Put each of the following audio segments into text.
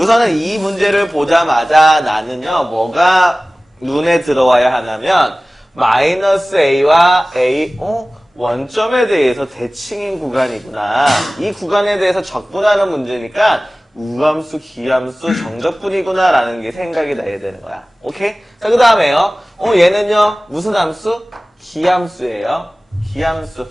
우선은 이 문제를 보자마자 나는요, 뭐가 눈에 들어와야 하냐면, 마이너스 A와 A, 어? 원점에 대해서 대칭인 구간이구나. 이 구간에 대해서 적분하는 문제니까, 우함수, 기함수, 정적분이구나. 라는 게 생각이 나야 되는 거야. 오케이? 자, 그 다음에요. 어, 얘는요, 무슨 함수? 기함수예요. 기함수.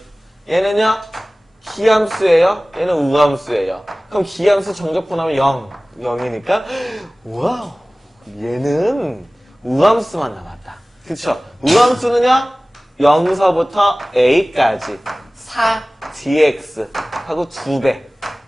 얘는요, 기함수예요? 얘는 우함수예요. 그럼 기함수 정적분 하면 0. 0이니까, 와우, 얘는 우함수만 남았다. 그쵸? 우함수는요, 0서부터 a까지 4dx 하고 2배.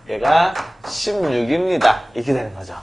얘가 16입니다. 이렇게 되는 거죠.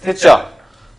됐죠?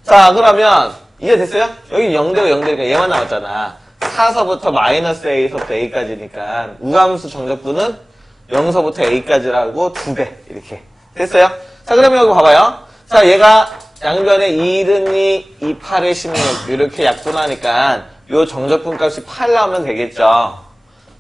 자, 그러면, 이해됐어요? 여기 0대고 0대니까 얘만 남았잖아. 4서부터 마이너스 A서부터 A까지니까, 우함수 정적분은 0서부터 A까지라고 2배. 이렇게. 됐어요? 자, 그러면 여기 봐봐요. 자, 얘가 양변에 2든이 2, 8에 16. 이렇게 약분하니까, 요 정적분 값이 8 나오면 되겠죠?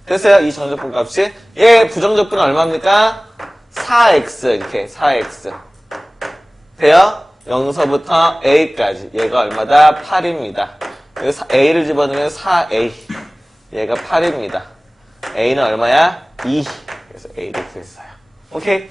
됐어요? 이 정적분 값이. 얘 부정적분은 얼마입니까? 4x. 이렇게, 4x. 돼요? 0서부터 A까지. 얘가 얼마다? 8입니다. 여기 A를 집어넣으면 4A. 얘가 8입니다. A는 얼마야? 2. A를 구했어요. 오케이?